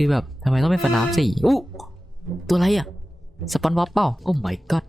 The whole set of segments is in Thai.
คือแบบทำไมต้องเป็นฟันน้ำสี่อู้ตัวอะไรอะสปอนบ๊อบเปล่าโอ้ my god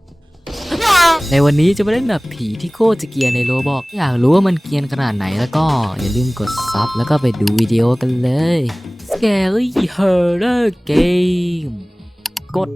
ในวันนี้จะมาเล่นแบบผีที่โคตรจะเกียนในโรบอก อยากรู้ว่ามันเกียนขนาดไหนแล้วก็อย่าลืมกดซับแล้วก็ไปดูวิดีโอกันเลย Scary Horror Game กด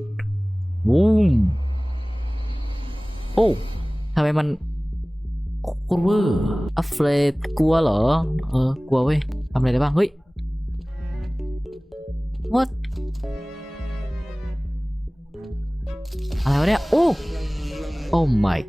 บูมโอ้ทำไมมันโคตรเวอร์ afraid กลัวเหรอ เออกลัวเว้ยทำอะไรได้บ้าง เฮ้ย what อะไรวะเนี่ยโอ้โอ้ my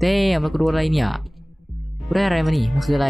เต้มันกูดูอะไรเนี่ยกูได้อะไรมานี่มันคืออะไร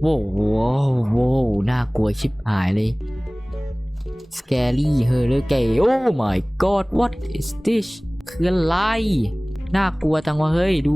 โว้วโว้วโว้วน่ากลัวชิบหายเลย scary horror game oh my god what is this คืออะไร น่ากลัวจังวะเฮ้ยดู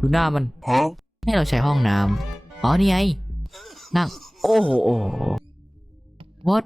ดูหน้ามัน Huh? ให้เราใช้ห้องน้ำอ๋อนี่ไง นั่งโอ้โหโอ้โห what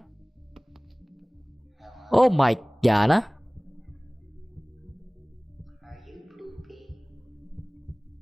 โอ้ my อย่านะ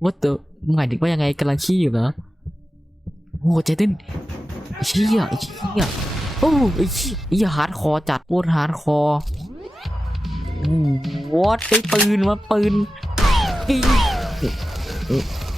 what the หมายถึงว่ายังไงกำลังขี้อยู่เหรอโอ้เจเต้นไอ้เชี่ยไอ้เชี่ยโอ้ไอ้เชี่ยไอ้ฮาร์ดคอร์จัดโคตรฮาร์ดคอร์วอตไอ้ปืนมาปืนยิง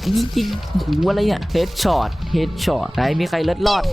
ยิงยิงหูอะไรเนี่ยเฮดช็อตเฮดช็อตไหนมีใครเล็ดรอด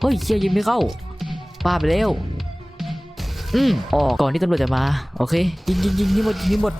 เฮ้ยเชี่ยยิงไม่เข้าป้าไปแล้วอืมออกก่อนที่ตำรวจจะมา โอเค ยิงยิงยิงนี่หมดยิงนี่หมด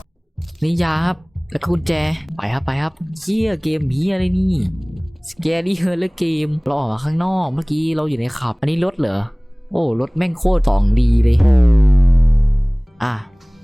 นี่ยาครับแล้วก็กุญแจไปครับไปครับเชี่ยเกมเฮียอะไรนี่ Scary Horror Game เราออกมาข้างนอกเมื่อกี้เราอยู่ในขับ อันนี้รถเหรอโอ้รถแม่งโคตรสองดีเลย อะ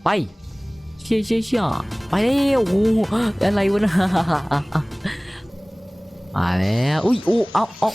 ไป เชี่ยเชี่ยเชี่ย ไปแล้วโอ้อะไรวะนะมาแล้วอุ้ยอู้เอาเอา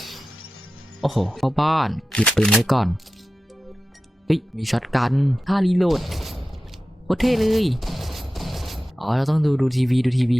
โอ้โหเข้าบ้านหยิบปืนไว้ก่อนเฮ้ยมีช็อตกันท่ารีโหลดโคตรเท่เลยอ๋อเราต้องดูดูทีวีดูทีวี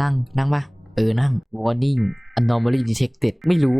นั่งนั่งปะเออนั่ง warning anomaly detected ไม่รู้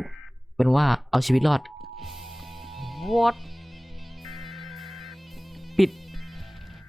เป็นว่าเอาชีวิตรอด what ปิด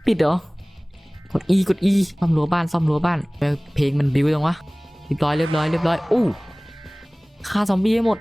ปิดเหรอ กด E กด E ซ่อมรั้วบ้านซ่อมรั้วบ้าน เพลงมันบิวจังวะเรียบร้อยเรียบร้อยเรียบร้อยอู้ฆ่าซอมบี้ให้หมด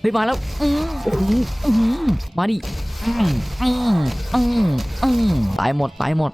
เฮ้ยมาแล้วอือโอ้โหอื้อหือมาดิอืมอืมอืมอืมตายหมดตายหมด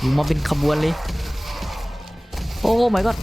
อยู่มาเป็นขบวนเลย โอ้ my god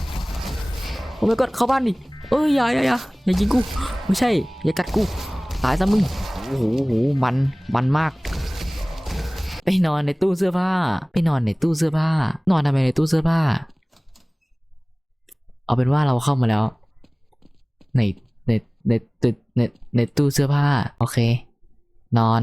โอ้ my god เข้าบ้านดิเอ้ยอย่าอย่าอย่าอย่ายิงกู ไม่ใช่ อย่ากัดกู ตายซะมึง โอ้โหโอ้โหมัน มันมาก ไปนอนในตู้เสื้อผ้า ไปนอนในตู้เสื้อผ้า นอนทำไมในตู้เสื้อผ้า เอาเป็นว่าเราเข้ามาแล้ว ในในในในในในตู้เสื้อผ้า โอเค นอน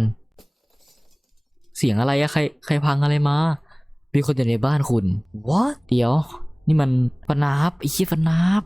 เสียงอะไรอะใครใครพังอะไรมามีคนอยู่ในบ้านคุณ What เดี๋ยว นี่มันฟนาบไอ้ชี่ยฟนาบ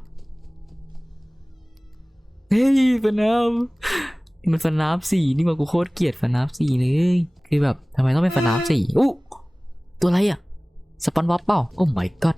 เฮ้ยฟนาบนี่มันฟนาบสี่นี่มันกูโคตรเกลียดฟนาบสี่เลย คือแบบทำไมต้องเป็นฟนาบสี่อู้ตัวอะไรอะสปอนบ๊อบเปล่าโอ้ my god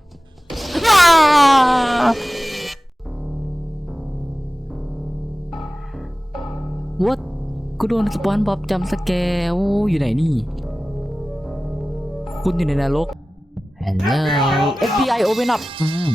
วัดกูโดนสปอนบ๊อบจำสแกร์โอ้อยู่ไหนนี่ คุณอยู่ในนรก Hello FBI open up อืม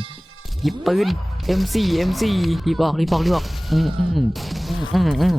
หยิบปืน M4 M4 หยิบออกรีบออกรีบออกอืมอืมอืมอืมอืม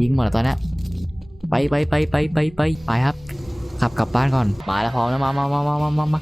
ยิงหมดแล้วตอนเนี้ย ไปไปไปไปไปไปไปครับขับกลับบ้านก่อนมาแล้วพร้อมแล้วมามามามามามามา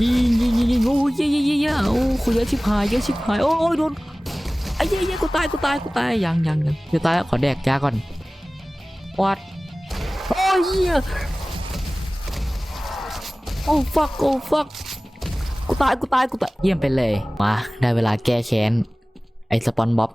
ยิงยิงยิงยิงโอ้ยยอะเยอะเยอะโอ้คุยเยอะชิบหายเยอะชิบหายโอ้ยโดนไอ้เย้ยกูตายกูตายกูตายยังยังยังจะตายแล้วขอแดกจ้าก่อนวัดโอ้ยเหี้ยโอ้ฟักโอ้ฟักกูตายกูตายกูตายเยี่ยมไปเลยมาได้เวลาแก้แค้นไอ้สปอนบ๊อบ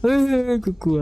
เฮ้ยกูกลัว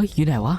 เฮ้ยอยู่ไหนวะ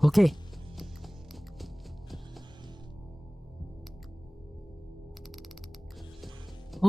โอเคเ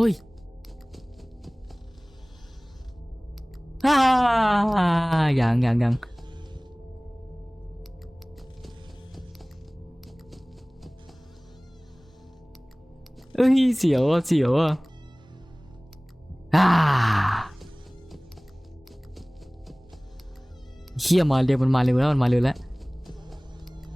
เชี่ยมาเร็วมันมาเร็วแล้วมันมาเร็วแล้ว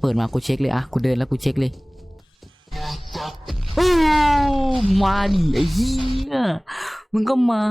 เปิดมากูเช็คเลยอะกูเดินแล้วกูเช็คเลยโอ้มาดิไอ้เหี้ยมึงก็มา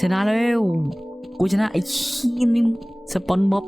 ชนะแล้วกูชนะไอ้ขี้ยนี่สปอนบ๊อบ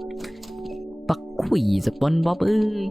ปักขุยสปอนบ๊อบเอ้ย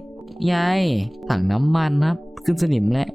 ยายถังน้ำมันนะครับขึ้นสนิมแล้ว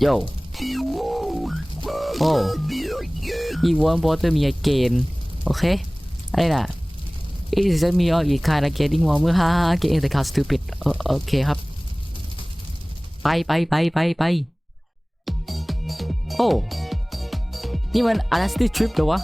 โยโอ้ อีวอนบอเตอร์มีเกนโอเคอะไรน่ะ It is just me or it kind of getting warmer ฮ่า getting the car stupid โอเคครับ ไปไปไปไปไปโอ้นี่มัน Alastic Trip เหรอวะ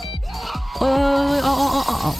เอ้ยอ๋ออ๋ออ๋ออ๋ออ๋อ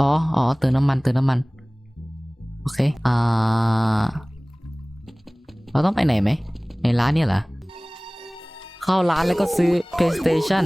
อ๋ออ๋อเติมน้ำมันเติมน้ำมัน โอเค อ่า เราต้องไปไหนไหม ในร้านเนี่ยเหรอ เข้าร้านแล้วก็ซื้อ PlayStation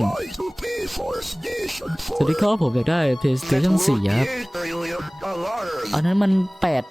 สวัสดีครับผมอยากได้ PlayStation 4ครับ อันนั้นมันแปด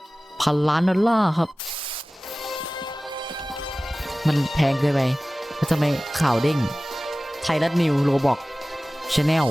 พันล้านดอลลาร์ครับ มันแพงเกินไปแล้วทำไมข่าวเด้ง ไทยรัฐนิวโรบอกชาแนล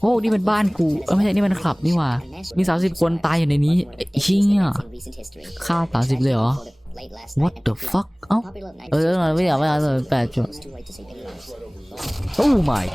โอ้นี่เป็นบ้านกู เออไม่ใช่นี่มันคลับนี่หว่า มี 30 คนตายอยู่ในนี้ไอ้เชี่ยฆ่า30 เลยเหรอ What the fuck เอ้าเออไม่อยากไม่อยากเลยแปดจุดโอ้ my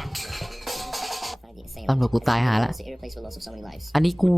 ตำรวจกูตายหาละ อันนี้กู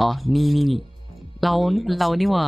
อ๋อ นี่นี่นี่เรานี่เรานี่หว่า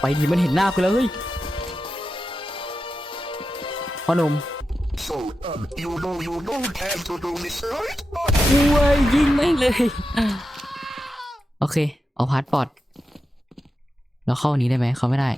ไปดิมันเห็นหน้ากูแล้วเฮ้ยพ่อหนุ่ม So, um, you know you don't have to do this, right? เว้ยยิงไม่งเลย โอเค เอาพาสปอร์ต แล้วเข้านนี้ได้ไหมเขาไม่ได้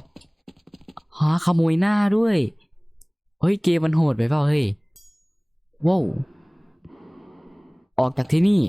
ฮะขโมยหน้าด้วย เฮ้ยเกมมันโหดไปเปล่าเฮ้ยว้าวออกจากที่นี่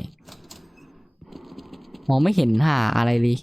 มองไม่เห็นหาอะไรเลย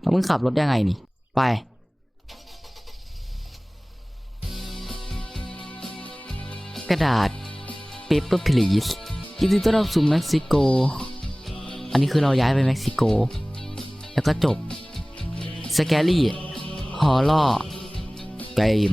แล้วมึงขับรถยังไงนี่ ไป กระดาษ paper please ยินดีต้อนรับสู่เม็กซิโก อันนี้คือเราย้ายไปเม็กซิโก แล้วก็จบ สแกลี่ฮอลล์เกม